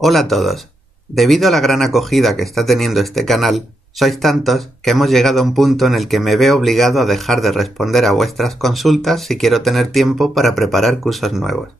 Hola a todos. Debido a la gran acogida que está teniendo este canal, sois tantos que hemos llegado a un punto en el que me veo obligado a dejar de responder a vuestras consultas si quiero tener tiempo para preparar cursos nuevos.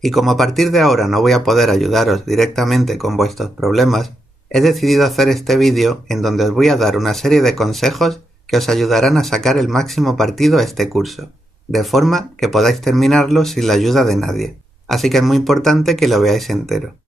Y como a partir de ahora no voy a poder ayudaros directamente con vuestros problemas, he decidido hacer este vídeo en donde os voy a dar una serie de consejos que os ayudarán a sacar el máximo partido a este curso, de forma que podáis terminarlo sin la ayuda de nadie. Así que es muy importante que lo veáis entero.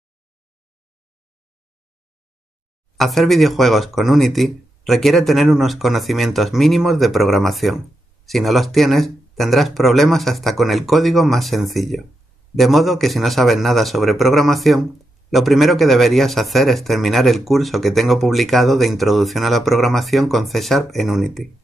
Hacer videojuegos con Unity requiere tener unos conocimientos mínimos de programación. Si no los tienes, tendrás problemas hasta con el código más sencillo. De modo que si no sabes nada sobre programación, lo primero que deberías hacer es terminar el curso que tengo publicado de Introducción a la Programación con C Sharp en Unity.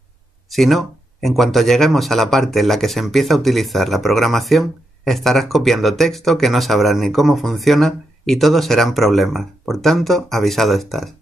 Si no, en cuanto lleguemos a la parte en la que se empieza a utilizar la programación, estarás copiando texto que no sabrás ni cómo funciona y todos serán problemas. Por tanto, avisado estás.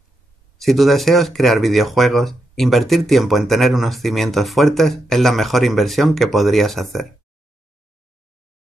Si tu deseo es crear videojuegos, invertir tiempo en tener unos cimientos fuertes es la mejor inversión que podrías hacer.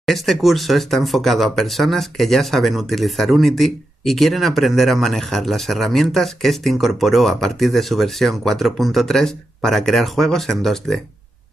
Este curso está enfocado a personas que ya saben utilizar Unity y quieren aprender a manejar las herramientas que éste incorporó a partir de su versión 4.3 para crear juegos en 2D.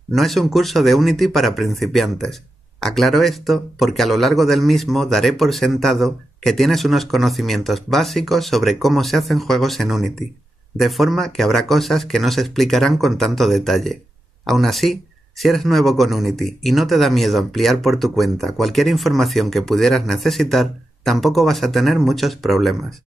No es un curso de Unity para principiantes. Aclaro esto porque a lo largo del mismo daré por sentado que tienes unos conocimientos básicos sobre cómo se hacen juegos en Unity, de forma que habrá cosas que no se explicarán con tanto detalle. Aún así, si eres nuevo con Unity y no te da miedo ampliar por tu cuenta cualquier información que pudieras necesitar, tampoco vas a tener muchos problemas.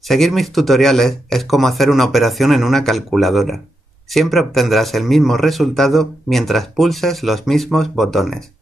Seguir mis tutoriales es como hacer una operación en una calculadora. Siempre obtendrás el mismo resultado mientras pulses los mismos botones.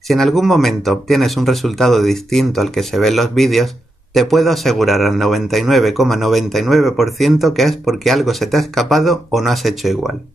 Si en algún momento obtienes un resultado distinto al que se ve en los vídeos, te puedo asegurar al 99,99% que es porque algo se te ha escapado o no has hecho igual.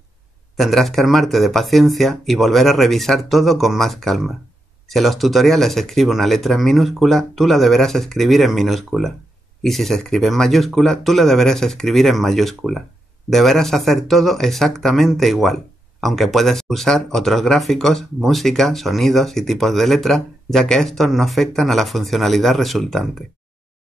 Tendrás que armarte de paciencia y volver a revisar todo con más calma. Si en los tutoriales se escribe una letra en minúscula, tú la deberás escribir en minúscula. Y si se escribe en mayúscula, tú la deberás escribir en mayúscula. Deberás hacer todo exactamente igual aunque puedes usar otros gráficos, música, sonidos y tipos de letra, ya que estos no afectan a la funcionalidad resultante.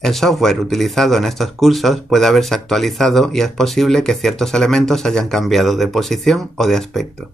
El software utilizado en estos cursos puede haberse actualizado y es posible que ciertos elementos hayan cambiado de posición o de aspecto.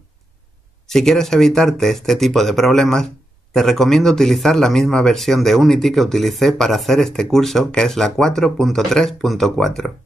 Si quieres evitarte este tipo de problemas, te recomiendo utilizar la misma versión de Unity que utilicé para hacer este curso, que es la 4.3.4.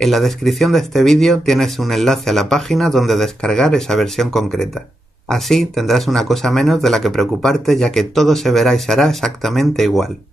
En la descripción de este vídeo tienes un enlace a la página donde descargar esa versión concreta. Así tendrás una cosa menos de la que preocuparte ya que todo se verá y se hará exactamente igual.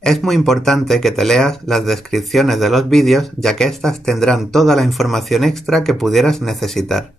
Es muy importante que te leas las descripciones de los vídeos ya que éstas tendrán toda la información extra que pudieras necesitar.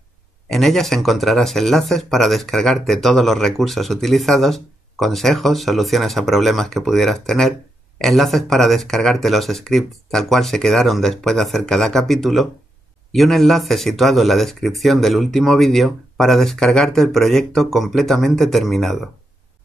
En ellas encontrarás enlaces para descargarte todos los recursos utilizados, consejos, soluciones a problemas que pudieras tener, enlaces para descargarte los scripts tal cual se quedaron después de hacer cada capítulo, y un enlace situado en la descripción del último vídeo para descargarte el proyecto completamente terminado.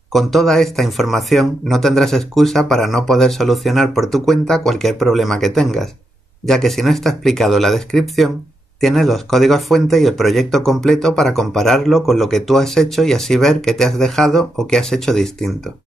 Con toda esta información no tendrás excusa para no poder solucionar por tu cuenta cualquier problema que tengas, ya que si no está explicado en la descripción, tienes los códigos fuente y el proyecto completo para compararlo con lo que tú has hecho y así ver qué te has dejado o qué has hecho distinto.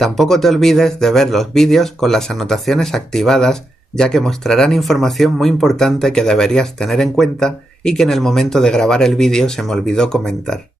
Tampoco te olvides de ver los vídeos con las anotaciones activadas ya que mostrarán información muy importante que deberías tener en cuenta y que en el momento de grabar el vídeo se me olvidó comentar.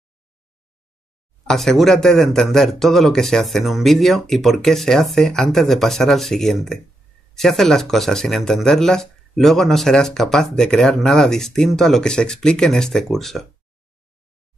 Asegúrate de entender todo lo que se hace en un vídeo y por qué se hace antes de pasar al siguiente. Si haces las cosas sin entenderlas, luego no serás capaz de crear nada distinto a lo que se explique en este curso.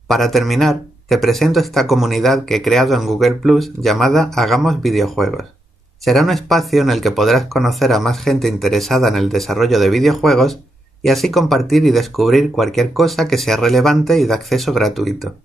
Para terminar, te presento esta comunidad que he creado en Google Plus llamada Hagamos videojuegos. Será un espacio en el que podrás conocer a más gente interesada en el desarrollo de videojuegos y así compartir y descubrir cualquier cosa que sea relevante y de acceso gratuito.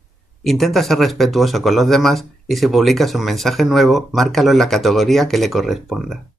Intenta ser respetuoso con los demás y si publicas un mensaje nuevo, márcalo en la categoría que le corresponda.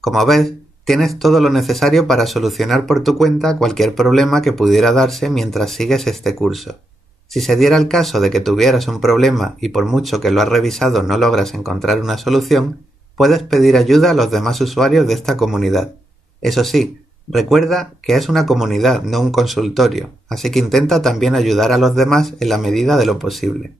Como ves, tienes todo lo necesario para solucionar por tu cuenta cualquier problema que pudiera darse mientras sigues este curso. Si se diera el caso de que tuvieras un problema y por mucho que lo has revisado no logras encontrar una solución, puedes pedir ayuda a los demás usuarios de esta comunidad. Eso sí, recuerda que es una comunidad, no un consultorio, así que intenta también ayudar a los demás en la medida de lo posible.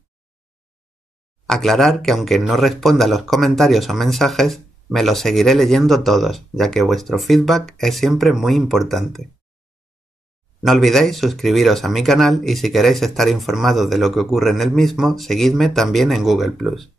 Aclarar que aunque no responda a los comentarios o mensajes, me los seguiré leyendo todos, ya que vuestro feedback es siempre muy importante. No olvidéis suscribiros a mi canal y si queréis estar informados de lo que ocurre en el mismo, seguidme también en Google ⁇